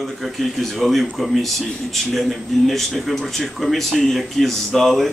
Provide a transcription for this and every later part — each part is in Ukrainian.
Велика кількість голів комісій і членів дільничних виборчих комісій, які здали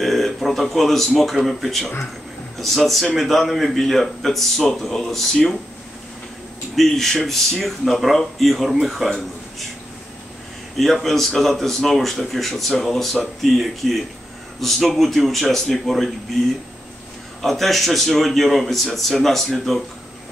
е, протоколи з мокрими печатками. За цими даними біля 500 голосів більше всіх набрав Ігор Михайлович. І я повинен сказати знову ж таки, що це голоса ті, які здобуті у чесній боротьбі. А те, що сьогодні робиться, це наслідок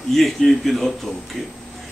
їхньої підготовки,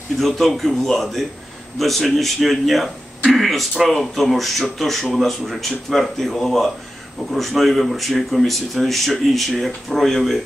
підготовки влади до сьогоднішнього дня. Справа в тому, що то, що у нас вже четвертий голова окружної виборчої комісії, це не що інше, як прояви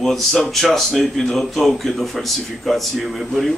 от, завчасної підготовки до фальсифікації виборів.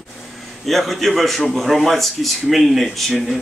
Я хотів би, щоб громадськість Хмельниччини,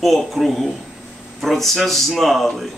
округу про це знали.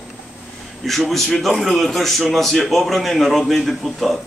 І щоб усвідомлювали те, що у нас є обраний народний депутат.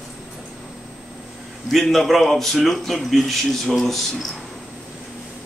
Він набрав абсолютну більшість голосів.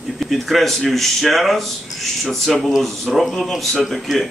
І підкреслюю ще раз, що це було зроблено все-таки,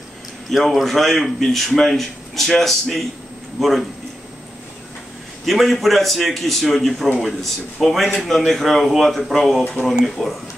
я вважаю, більш-менш чесній боротьбі. Ті маніпуляції, які сьогодні проводяться, повинні на них реагувати правоохоронні органи.